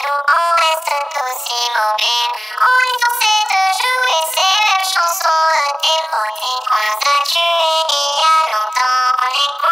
nous on reste tous immobiles. On est forcé de jouer ces mêmes chansons démodées. On les a tués il y a longtemps. On